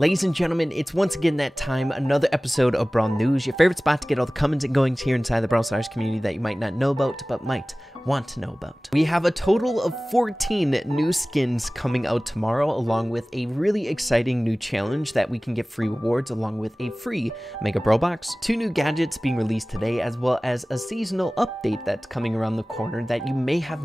Ladies and gentlemen, it's once again that time, another episode of Brawl News, your favorite spot to get all the comings and goings here inside the Brawl Stars community that you might not know about, but might want to know about. We have a total of 14 new skins coming out tomorrow, along with a really exciting new challenge that we can get free rewards, along with a free Mega Brawl Box, two new gadgets being released today, as well as a seasonal update that's coming around the corner that you may have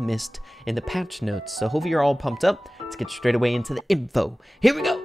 missed in the patch notes. So hopefully you're all pumped up. Let's get straight away into the info. Here we go!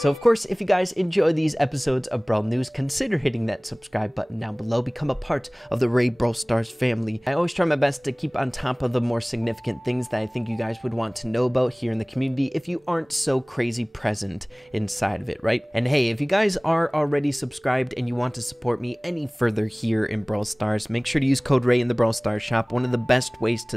So of course, if you guys enjoy these episodes of Brawl News, consider hitting that subscribe button down below, become a part of the Rey Brawl Stars family. I always try my best to keep on top of the more significant things that I think you guys would want to know about here in the community if you aren't so crazy present inside of it, right? And hey, if you guys are already subscribed and you want to support me any further here in Brawl Stars, make sure to use code REY in the Brawl Stars shop, one of the best ways to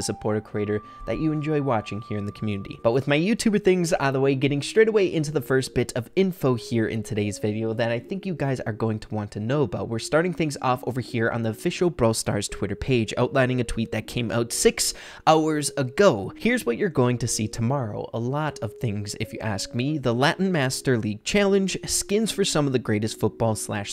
support a creator that you enjoy watching here in the community. But with my YouTuber things out of the way, getting straight away into the first bit of info here in today's video that I think you guys are going to want to know about. We're starting things off over here on the official Brawl Stars Twitter page, outlining a tweet that came out six hours ago. Here's what you're going to see tomorrow. A lot of things, if you ask me. The Latin Master League Challenge, skins for some of the greatest football slash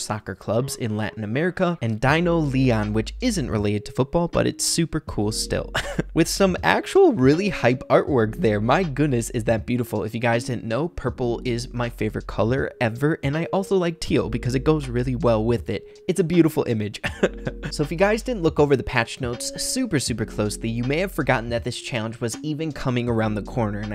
soccer clubs in Latin America, and Dino Leon, which isn't related to football, but it's super cool still. With some actual really hype artwork there. My goodness, is that beautiful. If you guys didn't know, purple is my favorite color ever, and I also like teal because it goes really well with it. It's a beautiful image. so if you guys didn't look over the patch notes super, super closely, you may have forgotten that this challenge was even coming around the corner, and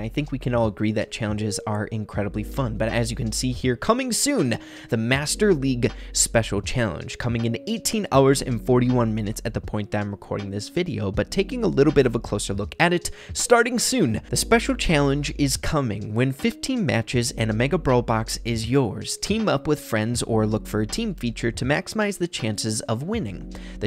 I think we can all agree that challenges are incredibly fun. But as you can see here, coming soon, the Master League Special Challenge, coming in 18 hours and 41 minutes at the point that I'm recording this video, but taking a little bit of a closer look at it, starting soon, the Special Challenge is coming. when 15 matches and a Mega Brawl Box is yours. Team up with friends or look for a team feature to maximize the chances of winning. The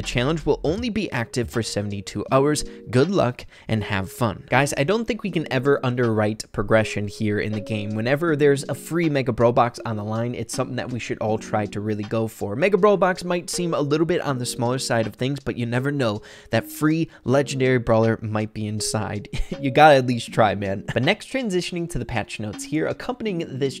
challenge will only be active for 72 hours. Good luck and have fun. Guys, I don't think we can ever underwrite progression here in the game. Whenever there's a free Mega Brawl Box on the line, it's something that we should all try to really go for. Mega Brawl Box might seem a little bit on the smaller side of things, but you never know. That free legendary brawler might be inside. you gotta at least try, man. But next, transitioning to the patch notes here, accompanying this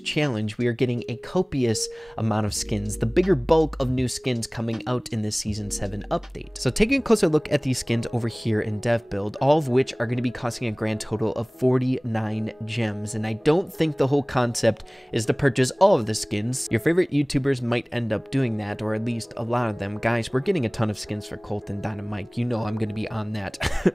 challenge, we are getting a copious amount of skins, the bigger bulk of new skins coming out in this Season 7 update. So taking a closer look at these skins over here in Dev Build, all of which are going to be costing a grand total of 49 gems, and I don't think the whole concept is to purchase all of the skins. Your favorite YouTubers might end up doing that, or at least a lot of them. Guys, we're getting a ton of skins for Colt and Dynamite. You know I'm going to be on that.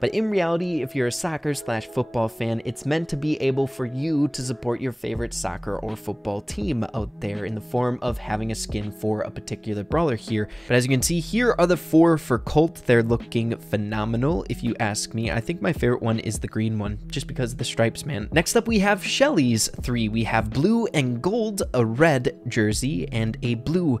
but in reality, if you're a soccer slash football fan, it's meant to be able for you to support your favorite soccer or football team out there in the form of having a skin for a particular brawler here. But as you can see, here are the four for Colt. They're looking phenomenal, if you ask me. I think my favorite one is the green one, just because of the stripes, man. Next up, we have Shelly's three. We have blue and gold, a red jersey, and a blue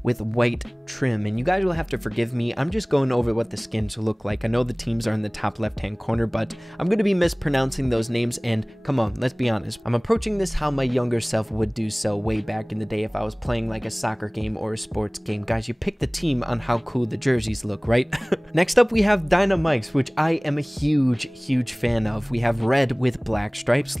with white trim. And you guys will have to forgive me. I'm just going over what the skins look like. I know the teams are in the top left-hand corner, but I'm going to be mispronouncing those names. And come on, let's be honest. I'm approaching this how my younger self would do so way back in the day if I was playing like a soccer game or a sports game. Guys, you pick the team on how cool the jerseys look, right? Next up, we have Dynamikes, which I am a huge, huge fan of. We have red with black stripes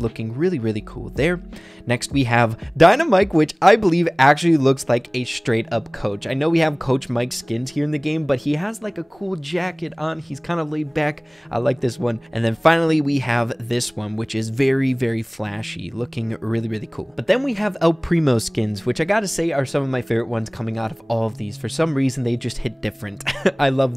looking really, really cool there. Next, we have Dynamike, which I believe actually looks like a straight up coach. I know we have Coach Mike skins here in the game, but he has like a cool jacket on. He's kind of laid back. I like this one. And then finally, we have this one, which is very, very flashy, looking really, really cool. But then we have El Primo skins, which I gotta say are some of my favorite ones coming out of all of these. For some reason, they just hit different. I love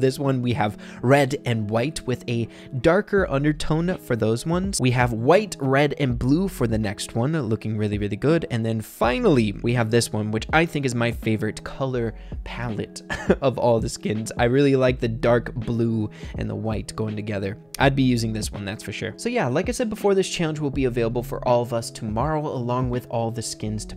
this one. We have red and white with a darker undertone for those ones. We have white, red, and blue for the next one, looking really, really good. And then finally, we have this one, which I think is my favorite color palette of all the skins. I really like the dark blue and the white going together. I'd be using this one, that's for sure. So yeah, like I said before, this challenge will be available for all of us tomorrow, along with all the skins skins to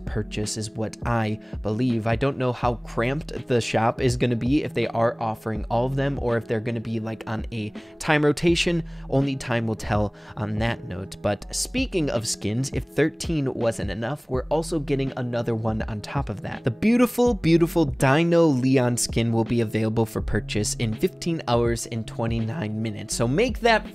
purchase is what I believe. I don't know how cramped the shop is going to be if they are offering all of them or if they're going to be like on a time rotation. Only time will tell on that note. But speaking of skins, if 13 wasn't enough, we're also getting another one on top of that. The beautiful, beautiful Dino Leon skin will be available for purchase in 15 hours and 29 minutes. So make that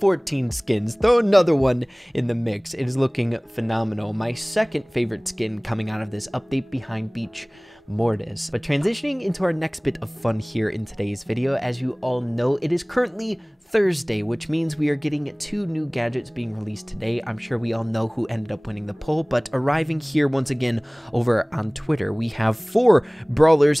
14 skins. Throw another one in the mix. It is looking phenomenal. My second favorite skin coming out of this update behind Beach Mortis. But transitioning into our next bit of fun here in today's video, as you all know, it is currently Thursday, which means we are getting two new gadgets being released today. I'm sure we all know who ended up winning the poll, but arriving here once again over on Twitter, we have four brawlers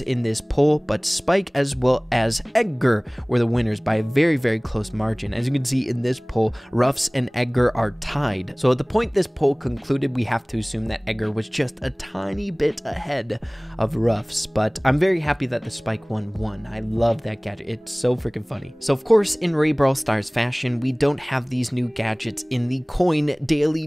in this poll, but Spike as well as Edgar were the winners by a very, very close margin. As you can see in this poll, Ruffs and Edgar are tied. So at the point this poll concluded, we have to assume that Edgar was just a tiny bit ahead of Ruffs, but I'm very happy that the Spike one won. I love that gadget. It's so freaking funny. So of course, in Rey Brawl Stars fashion, we don't have these new gadgets in the coin daily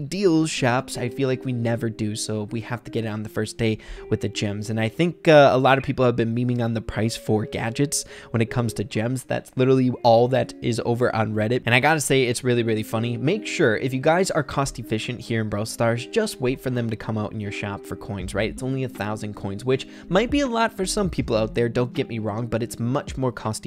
deals shops. I feel like we never do, so we have to get it on the first day with the gems. And I think uh, a lot of people have been memeing on the price for gadgets when it comes to gems. That's literally all that is over on Reddit. And I gotta say, it's really, really funny. Make sure if you guys are cost efficient here in Brawl Stars, just wait for them to come out in your shop for coins, right? It's only a thousand coins, which might be a lot for some people out there, don't get me wrong, but it's much more cost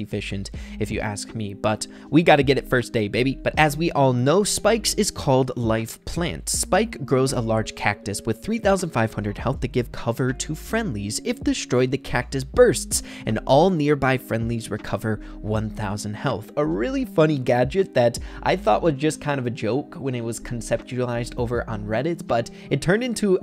efficient if you ask me. But we got to get it first day, baby. But as we all know, Spikes is called Life Plant. Spike grows a large cactus with 3,500 health to give cover to friendlies. If destroyed, the cactus bursts, and all nearby friendlies recover 1,000 health. A really funny gadget that I thought was just kind of a joke when it was conceptualized over on Reddit, but it turned into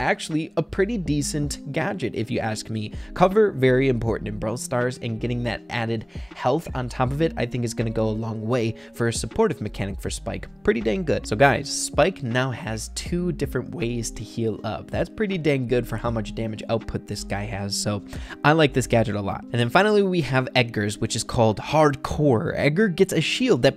actually a pretty decent gadget, if you ask me. Cover, very important in Brawl Stars, and getting that added health on top of it, I think is to go a long way way for a supportive mechanic for Spike. Pretty dang good. So guys, Spike now has two different ways to heal up. That's pretty dang good for how much damage output this guy has. So I like this gadget a lot. And then finally we have Edgar's, which is called Hardcore. Edgar gets a shield that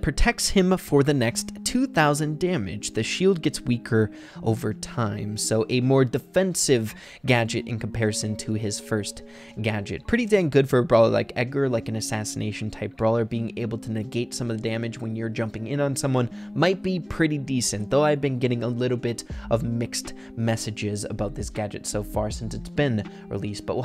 protects him for the next 2000 damage. The shield gets weaker over time. So a more defensive gadget in comparison to his first gadget. Pretty dang good for a brawler like Edgar, like an assassination type brawler, being able to negate some of the damage when you're jumping in on someone might be pretty decent, though I've been getting a little bit of mixed messages about this gadget so far since it's been released, but we'll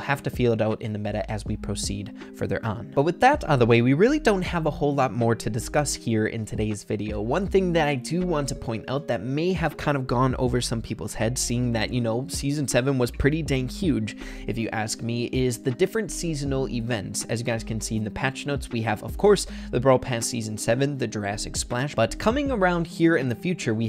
have to feel it out in the meta as we proceed further on. But with that out of the way, we really don't have a whole lot more to discuss here in today's video. One thing that I do want to point out that may have kind of gone over some people's heads, seeing that, you know, Season 7 was pretty dang huge, if you ask me, is the different seasonal events. As you guys can see in the patch notes, we have, of course, the Brawl Pass Season 7 7, the Jurassic Splash. But coming around here in the future, we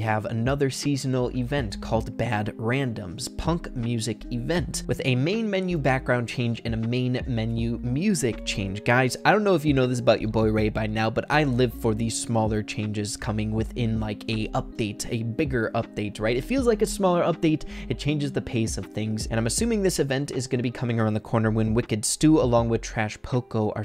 have another seasonal event called Bad Randoms, punk music event, with a main menu background change and a main menu music change. Guys, I don't know if you know this about your boy Rey by now, but I live for these smaller changes coming within like a update, a bigger update, right? It feels like a smaller update, it changes the pace of things, and I'm assuming this event is going to be coming around the corner when Wicked Stew along with Trash Poco are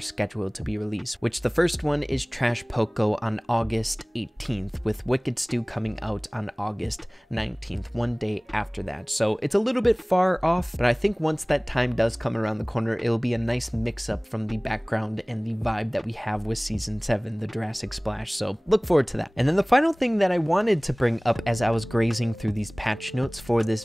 scheduled to be released, which the first one is Trash Poco on August 18th, with Wicked Stew coming out on August 19th, one day after that. So it's a little bit far off, but I think once that time does come around the corner, it'll be a nice mix up from the background and the vibe that we have with Season 7, the Jurassic Splash. So look forward to that. And then the final thing that I wanted to bring up as I was grazing through these patch notes for this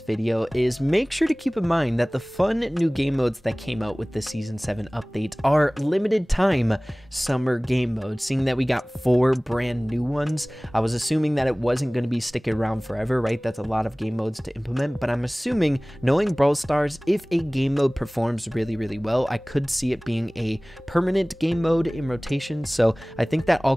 video is make sure to keep in mind that the fun new game modes that came out with the Season 7 update are limited time summer game modes, seeing that we got four brand new ones. I was assuming that it wasn't going to be sticking around forever, right? That's a lot of game modes to implement, but I'm assuming, knowing Brawl Stars, if a game mode performs really, really well, I could see it being a permanent game mode in rotation. So I think that all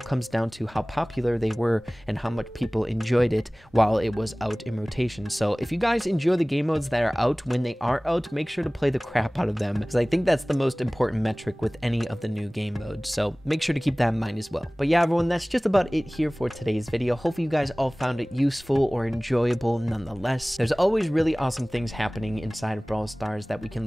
comes down to how popular they were and how much people enjoyed it while it was out in rotation. So if you guys enjoy the game modes that are out when they are out, make sure to play the crap out of them because I think that's the most important metric with any of the new game modes. So make sure to keep that in mind as well. But yeah, everyone, that's just about it here for today's video. Hopefully you guys all found it useful or enjoyable nonetheless. There's always really awesome things happening inside of Brawl Stars that we can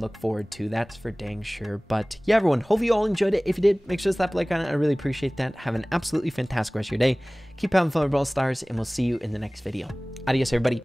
look forward to. That's for dang sure. But yeah, everyone, hopefully you all enjoyed it. If you did, make sure to slap a like on it. I really appreciate that. Have an absolutely fantastic rest of your day. Keep having fun with Brawl Stars, and we'll see you in the next video. Adios, everybody.